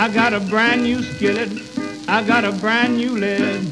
I got a brand new skillet. I got a brand new lid.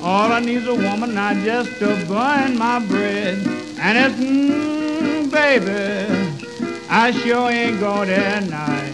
All I need's a woman now just to burn my bread. And it's, mm, baby, I sure ain't going there night.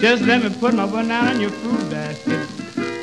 Just let me put my banana in your fruit basket,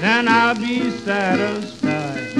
then I'll be satisfied.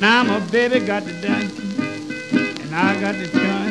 Now my baby got the dancing, and I got the churn.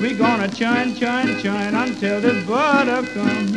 We gonna churn, churn, churn until this butter comes.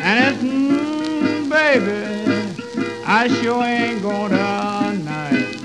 And it's, mm, baby, I sure ain't gonna night.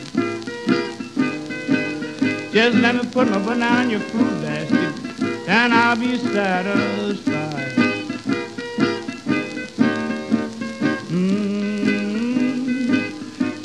Just let me put my banana in your fruit basket, and I'll be satisfied.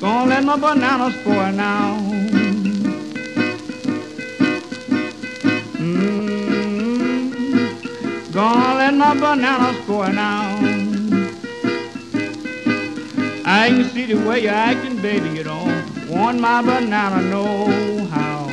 Gonna let my banana spoil now. Mm, gonna let my banana spoil now. I can see the way you're acting, baby. You don't want my banana no how.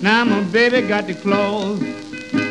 Now my baby got the clothes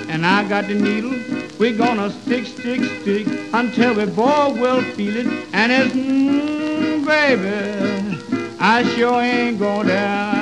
and I got the needle. We're gonna stick, stick, stick until we both will feel it. And it's, mm, baby, I sure ain't there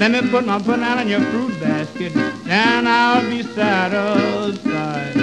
Let me put my banana in your fruit basket, and I'll be satisfied.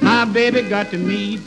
My baby got the meat,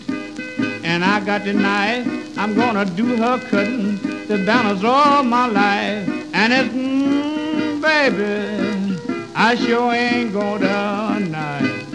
and I got the knife. I'm gonna do her cutting to balance all my life. And it's, mm, baby, I sure ain't gonna night.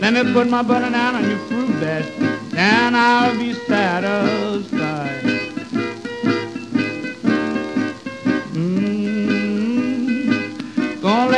Let me put my banana on your fruit basket, and I'll be satisfied.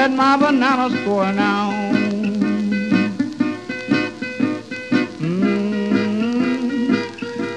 Let my banana spoil now. Mm,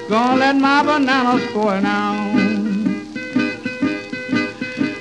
gonna let my banana spoil now.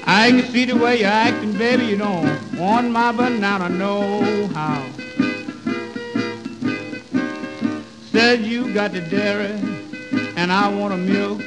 I can see the way you're acting, baby. You don't want my banana no how. Said you got the dairy, and I want a milk.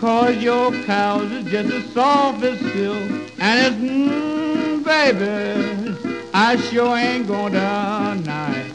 Cause your cows is just as soft as silk. And it's, mm, baby, I sure ain't gonna die.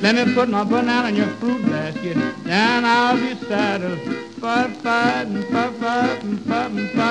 Let me put my banana in your fruit basket, then I'll be satisfied five, five, and five, five, and five, and five.